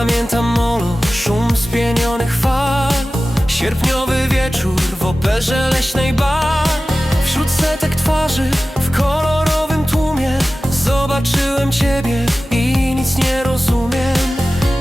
Pamiętam molo, szum spienionych fal. Sierpniowy wieczór w operze leśnej bar. Wśród setek twarzy w kolorowym tłumie Zobaczyłem ciebie i nic nie rozumiem.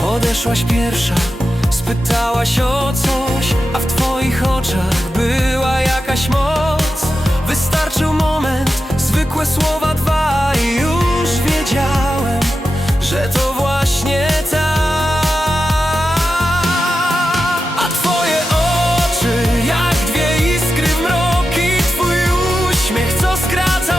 Podeszłaś pierwsza, spytałaś o coś A w twoich oczach była jakaś moc. Wystarczył moment, zwykłe słowa dwa I już wiedziałem, że to właśnie ta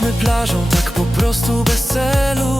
Szliśmy plażą tak po prostu bez celu.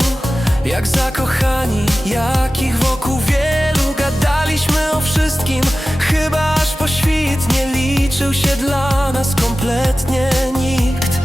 Jak zakochani, jakich wokół wielu. Gadaliśmy o wszystkim, chyba aż po świt Nie liczył się dla nas kompletnie nikt.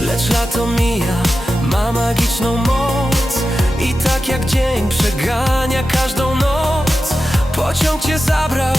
Lecz lato mija, ma magiczną moc. I tak jak dzień przegania każdą noc. Pociąg cię zabrał,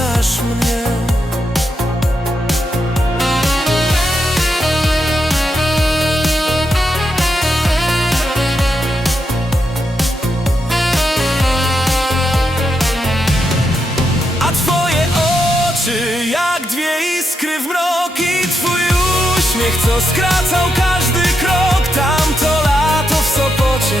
co skracał każdy krok Tamto lato w Sopocie